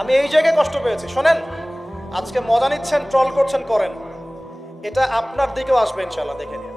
আমি এই জায়গায় কষ্ট পেয়েছি। শোনেন, আজকে মজা নিচ্ছেন ট্রল করছেন, করেন। এটা আপনার দিকেও আসবে ইনশাল্লাহ দেখে নিন।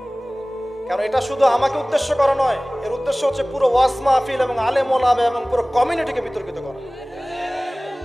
কারণ এটা শুধু আমাকে উদ্দেশ্য করা নয়, এর উদ্দেশ্য হচ্ছে পুরো ওয়াজ মাহফিল এবং আলেম ওলামে এবং পুরো কমিউনিটিকে বিতর্কিত করা।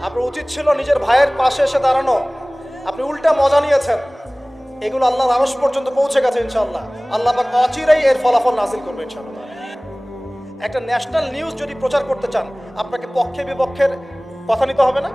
আপনার উচিত ছিল নিজের ভাইয়ের পাশে এসে দাঁড়ানো। আপনি উল্টা মজা নিয়েছেন। এগুলো আল্লাহর আরস পর্যন্ত পৌঁছে গেছে ইনশাল্লাহ আল্লাহ পাক অচিরেই এর ফলাফল নাজিল করবে ইনশাল্লাহ একটা ন্যাশনাল নিউজ যদি প্রচার করতে চান, আপনাকে পক্ষে বিপক্ষের কথা নিতে হবে না?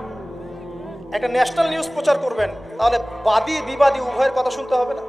একটা ন্যাশনাল নিউজ প্রচার করবেন, তাহলে বাদী বিবাদী উভয়ের কথা শুনতে হবে না?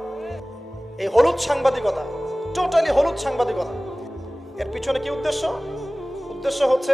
এই হলুদ সাংবাদিকতা টোটালি হলুদ সাংবাদিকতা, এর পিছনে কি উদ্দেশ্য? উদ্দেশ্য হচ্ছে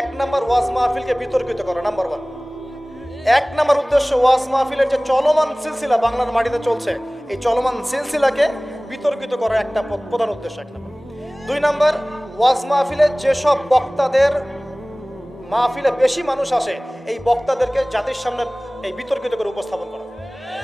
এক নাম্বার ওয়াজ মাহফিলকে বিতর্কিত করা নাম্বার ওয়ান এক নাম্বার উদ্দেশ্য ওয়াজ মাহফিলের যে চলমান সিলসিলা বাংলার মাটিতে চলছে, এই চলমান সিলসিলাকে বিতর্কিত করার একটা প্রধান উদ্দেশ্য এক নাম্বার। দুই নাম্বার, ওয়াজ মাহফিলে যেসব বক্তাদের মাহফিলে বেশি মানুষ আসে, এই বক্তাদেরকে জাতির সামনে এই বিতর্কিত করে উপস্থাপন করা।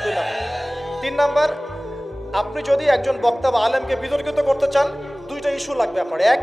দুই নাম্বার। তিন নাম্বার, আপনি যদি একজন বক্তা বা আলেমকে বিতর্কিত করতে চান, দুইটা ইস্যু লাগবে আপনার। এক,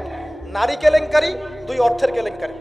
নারী কেলেঙ্কারি, দুই, অর্থের কেলেঙ্কারি।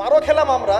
মারো খেলাম আমরা,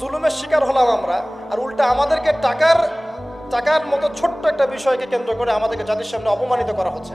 জুলুমের শিকার হলাম আমরা, আর উল্টা আমাদেরকে টাকার টাকার মতো ছোট্ট একটা বিষয়কে কেন্দ্র করে আমাদেরকে জাতির সামনে অপমানিত করা হচ্ছে।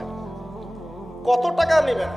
কত টাকা নেবেন?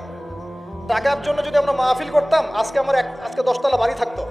টাকার জন্য যদি আমরা মাহফিল করতাম, আজকে আমার এক, আজকে দশতলা বাড়ি থাকতো।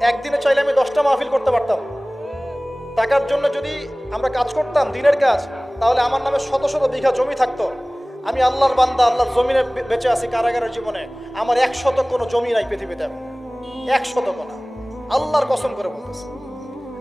একদিনে চাইলে আমি দশটা মাহফিল করতে পারতাম। টাকার জন্য যদি আমরা কাজ করতাম, দিনের কাজ, তাহলে আমার নামে শত শত বিঘা জমি থাকতো। আমি আল্লাহর বান্দা, আল্লাহর জমিনে বেঁচে আছি কারাগারের জীবনে। আমার এক শত কোনো জমি নাই পৃথিবীতে। এক শত কোনো আল্লাহর কসম করে বলতেছি।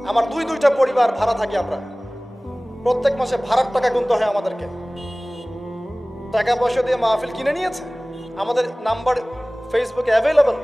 আমার দুই দুইটা পরিবার, ভাড়া থাকি আমরা। প্রত্যেক মাসে ভাড়ার টাকা গুনতে হয় আমাদেরকে। টাকা পয়সা দিয়ে মাহফিল কিনে নিয়েছে। আমাদের নাম্বার ফেসবুকে available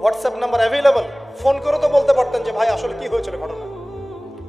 WhatsApp number available phone করে তো বলতে পারতেন যে, ভাই, আসলে কি হয়েছিল ঘটনা?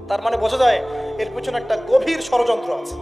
তার মানে বোঝা যায়, এর পিছনে একটা গভীর ষড়যন্ত্র আছে।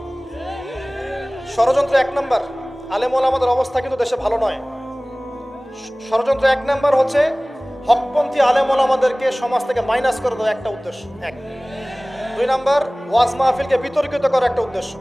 ষড়যন্ত্র এক নাম্বার। আলেমল আমাদের অবস্থা কিন্তু দেশে ভালো নয়। ষড়যন্ত্র এক নাম্বার হচ্ছে, হকপন্থী আলেমল আমাদেরকে সমাজ থেকে মাইনাস করে দেওয়া একটা উদ্দেশ্য, এক। দুই নাম্বার, ওয়াজ মাহফিলকে বিতর্কিত করার একটা উদ্দেশ্য।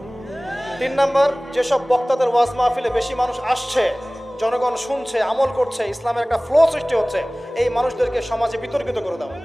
তিন নাম্বার, যেসব বক্তাদের ওয়াজ মাহফিলে বেশি মানুষ আসছে জনগণ শুনছে, আমল করছে, ইসলামের একটা ফ্লো সৃষ্টি হচ্ছে, এই মানুষদেরকে সমাজে বিতর্কিত করে দেওয়া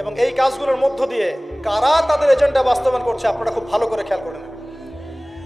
এবং এই কাজগুলোর মধ্য দিয়ে কারা তাদের এজেন্ডা বাস্তবায়ন করছে, আপনারা খুব ভালো করে খেয়াল করে নেন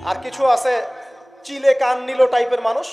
আর কিছু আছে চিলে কান নিল টাইপের মানুষ,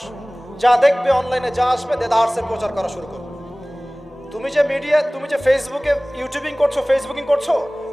যা দেখবে অনলাইনে যা আসবে দেদার্সের প্রচার করা শুরু করবে। তুমি যে মিডিয়া তুমি যে ফেসবুকে ইউটিউবিং করছ ফেসবুকিং করছ,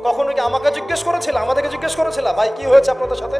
কখনো কি আমাকে জিজ্ঞেস করেছিলা? আমাদেরকে জিজ্ঞেস করেছিলা? ভাই, কি হয়েছে আপনাদের সাথে?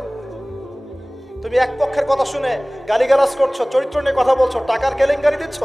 তুমি এক পক্ষের কথা শুনে গালিগালাজ করছ, চরিত্র নিয়ে কথা বলছো, টাকার কেলেঙ্কারি দিচ্ছ?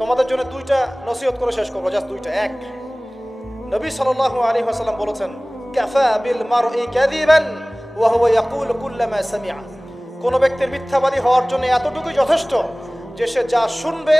তোমাদের জন্য দুইটা নসিহত করে শেষ করব, জাস্ট দুইটা। এক, নবী সাল্লাল্লাহু আলাইহি ওয়াসাল্লাম বলেছেন, কাফা বিল মারই কাযিবান ওয়া হুয়া ইয়াকুল কুল্লামা সামিআ। কোন ব্যক্তির মিথ্যাবাদী হওয়ার জন্য এতটুকুই যথেষ্ট যে সে যা শুনবে,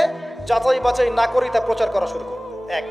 যাচাই বাছাই না করেই তা প্রচার করা শুরু করবে। এক,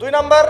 দুই নাম্বার,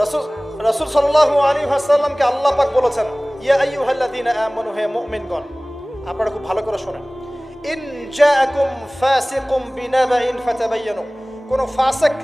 রাসূল রাসূল সাল্লাল্লাহু আলাইহি ওয়াসাল্লামকে আল্লাহ পাক বলেছেন ইয়া আইয়ুহাল্লাযীনা আমানু, হে মুমিনগণ, আপনারা খুব ভালো করে শুনেন। ইন জাআকুম ফাসিকুম বিনাবাইন ফাতাবায়ানু কোন ফাসিক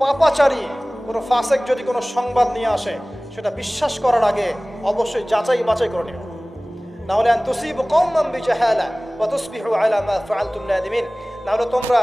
পাপাচারী, কোন ফাসিক যদি কোনো সংবাদ নিয়ে আসে, সেটা বিশ্বাস করার আগে অবশ্যই যাচাই বাছাই করে নেবেন। নাহলে তুসিবু কওমান বিজাহালা ওয়া তুসবিহু আলা মা ফাআলতুম নাদিমিন, নাহলে তোমরা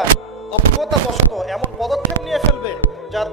অজ্ঞতাবশত এমন পদক্ষেপ নিয়ে ফেলবে, যার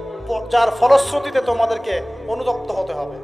যার ফলশ্রুতিতে তোমাদেরকে অনুতপ্ত হতে হবে।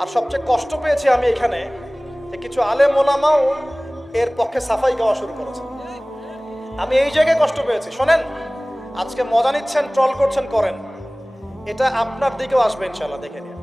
আর সবচেয়ে কষ্ট পেয়েছি আমি এখানে যে কিছু আলেম ওলামাও এর পক্ষে সাফাই গাওয়া শুরু করেছে। আমি এই জায়গায় কষ্ট পেয়েছি। শোনেন, আজকে মজা নিচ্ছেন ট্রল করছেন, করেন। এটা আপনার দিকেও আসবে ইনশাল্লাহ দেখে নিন।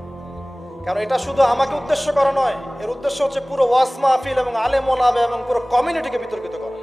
কারণ এটা শুধু আমাকে উদ্দেশ্য করা নয়, এর উদ্দেশ্য হচ্ছে পুরো ওয়াজ মাহফিল এবং আলেম ওলামে এবং পুরো কমিউনিটিকে বিতর্কিত করা।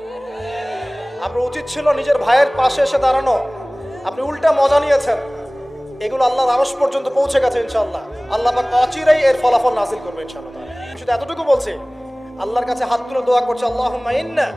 আপনার উচিত ছিল নিজের ভাইয়ের পাশে এসে দাঁড়ানো। আপনি উল্টা মজা নিয়েছেন। এগুলো আল্লাহর আরস পর্যন্ত পৌঁছে গেছে ইনশাল্লাহ আল্লাহ পাক অচিরেই এর ফলাফল নাজিল করবে ইনশাল্লাহ শুধু এতটুকু বলছি আল্লাহর কাছে হাত তুলে দোয়া করছে আল্লাহুম্মা ইন্না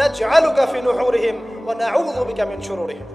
নাজআলুকা ফি নুহুরিহিম ওয়া নাউযু বিকা মিন শুরুরিহিম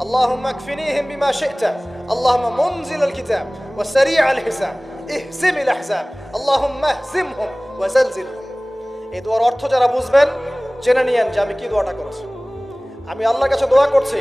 اللهم اكفنيهم بما شئت اللهم منزل الكتاب وسريع الحساب اهزم الاحزاب اللهم اهزمهم وزلزلهم এই দোয়ার অর্থ যারা বুঝবেন জেনে নিয়েন যে আমি কি দোয়াটা করেছি আমি আল্লাহর কাছে দোয়া করছি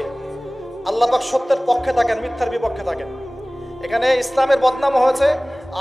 আল্লাহ পাক সত্যের পক্ষে থাকেন, মিথ্যার বিপক্ষে থাকেন। এখানে ইসলামের বদনাম হয়েছে,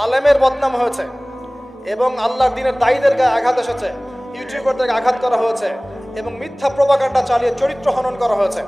আলেমের বদনাম হয়েছে এবং আল্লাহর দিনের দায়ীদের গায়ে আঘাত এসেছে ইউটিউবারদেরকে আঘাত করা হয়েছে এবং মিথ্যা প্রবাকাণ্ডা চালিয়ে চরিত্র হনন করা হয়েছে।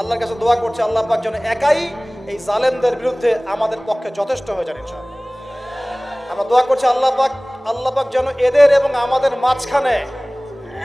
আল্লাহর কাছে দোয়া করছে আল্লাহ পাক যেন একাই এই জালেমদের বিরুদ্ধে আমাদের পক্ষে যথেষ্ট হয়ে যান আমরা দোয়া করছি আল্লাহ পাক আল্লাহ পাক যেন এদের এবং আমাদের মাঝখানে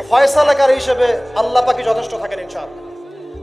ফয়সালাকার হিসেবে আল্লাহ পাকই যথেষ্ট থাকেন ইনশাআল্লাহ।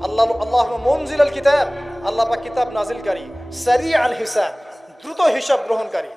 আল্লাহ আল্লাহ মনজিল আল কিতাব, আল্লাহ পাক কিতাব নাজিলকারী সারি আল হিসাব, দ্রুত হিসাব গ্রহণকারী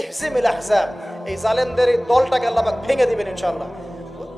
ইহজিম ইল আহজাব, এই জালেমদের এই দলটাকে আল্লাহ পাক ভেঙে দিবেন ইনশাআল্লাহ।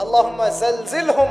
আল্লাহুম্মা জালজিলহুম,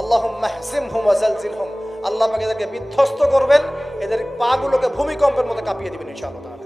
আল্লাহুম্মা হজিমহুম ওয়া জালজিলহুম, আল্লাহ পাক এদেরকে বিধ্বস্ত করবেন, এদের পাগুলোকে ভূমিকম্পের মতো কাঁপিয়ে দিবেন ইনশাআল্লাহ তাআলা।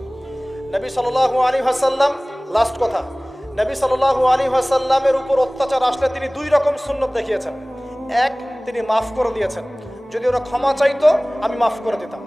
নবী সাল্লাল্লাহু আলাইহি ওয়াসাল্লাম লাস্ট কথা, নবী সাল্লাল্লাহু আলাইহি ওয়াসাল্লামের উপর অত্যাচার আসলে তিনি দুই রকম সুন্নত দেখিয়েছেন। এক, তিনি মাফ করে দিয়েছেন। যদি ওরা ক্ষমা চাইতো, আমি মাফ করে দিতাম।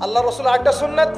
আল্লাহ রসুল একটা সুন্নত,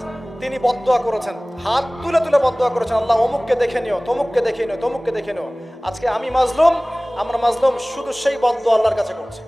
তিনি বদদোয়া করেছেন। হাত তুলে তুলে বদদোয়া করেছেন। আল্লাহ অমুককে দেখে নিও, তমুককে দেখে নিও, তমুককে দেখে নিও। আজকে আমি মাজলুম, আমরা মাজলুম শুধু সেই বদদোয়া আল্লাহর কাছে করছে।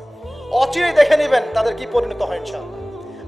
অচিরেই দেখে নেবেন তাদের কি পরিণত হয় ইনশাআল্লাহ।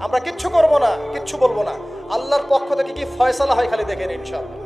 আমরা কিচ্ছু করব না, কিচ্ছু বলব না। আল্লাহর পক্ষ থেকে কি ফয়সালা হয় খালি দেখে নিন ইনশাআল্লাহ।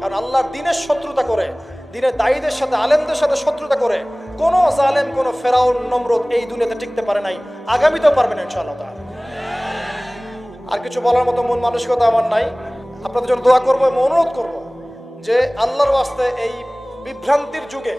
কারণ আল্লাহর দিনের শত্রুতা করে, দিনের দায়ীদের সাথে, আলেমদের সাথে শত্রুতা করে কোনো জালেম, কোনো ফেরাউন নমরুদ এই দুনিয়াতে টিকতে পারে নাই। আগামীতেও পারবে না, ইনশাআল্লাহ আর কিছু বলার মতো মন মানসিকতা আমার নাই। আপনাদের জন্য দোয়া করব এবং অনুরোধ করব যে আল্লাহর ওয়াস্তে এই বিভ্রান্তির যুগে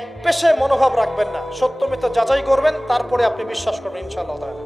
এক পেশে মনোভাব রাখবেন না। সত্য মিথ্যা যাচাই করবেন, তারপরে আপনি বিশ্বাস করবেন, ইনশাআল্লাহ তাআলা।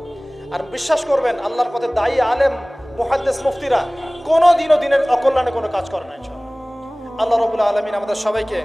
আর বিশ্বাস করবেন, আল্লাহর পথে দায়ী আলেম, মুহাদ্দেস মুফতিরা কোনো দিনও দিনের অকল্যাণে কোনো কাজ করে না, ইনশাআল্লাহ। আল্লাহ রবুল্লা আলমিন আমাদের সবাইকে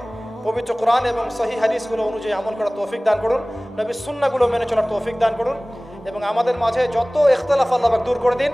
পবিত্র কোরআন এবং সহি হাদিসগুলো অনুযায়ী আমল করার তৌফিক দান করুন। নবী সুন্নাগুলো মেনে চলার তৌফিক দান করুন এবং আমাদের মাঝে যত ইখতলাফ আল্লাহ দূর করে দিন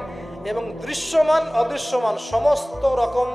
এবং দৃশ্যমান, অদৃশ্যমান সমস্ত রকম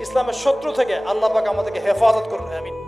ইসলামের শত্রু থেকে আল্লাহ পাক আমাদেরকে হেফাজত করুন। আমিন।